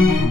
Mm-hmm.